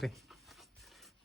Три.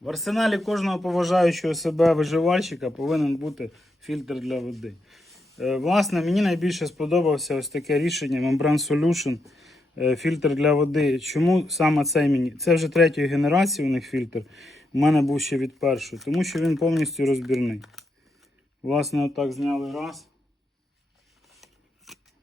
В арсеналі кожного поважаючого себе виживальщика повинен бути фільтр для води. Е, Власне, мені найбільше сподобався ось таке рішення Membran Solution е, фільтр для води. Чому саме цей мені? Це вже третьої генерації у них фільтр. У мене був ще від першої, тому що він повністю розбірний. Власне, отак зняли раз.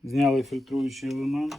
Зняли фільтруючий елемент.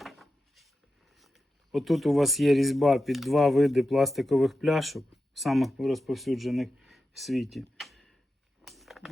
Отут у вас є різьба під два види пластикових пляшок, самих розповсюджених в світі.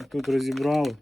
Тут розібрали,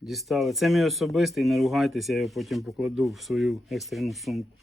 дістали. Це мій особистий, не ругайтеся, я його потім покладу в свою екстрену сумку.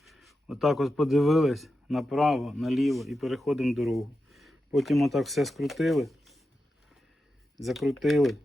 Отак от подивились направо, наліво і переходимо дорогу. Потім отак все скрутили, закрутили.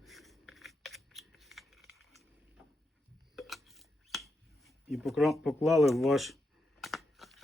І поклали в ваш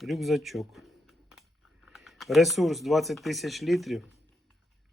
рюкзачок. Ресурс 20 тисяч літрів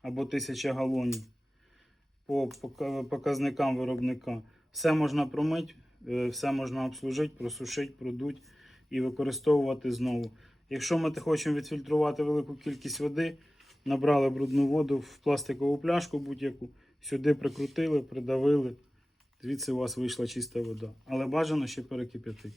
або 1000 галонів по показникам виробника. Все можна промити, е, все можна обслужити, просушити, продуть і використовувати знову. Якщо ми хочемо відфільтрувати велику кількість води, набрали брудну воду в пластикову пляшку будь-яку, сюди прикрутили, придавили. Звідси у вас вийшла чиста вода. Але бажано ще перекип'ятити.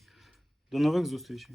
До нових зустрічей!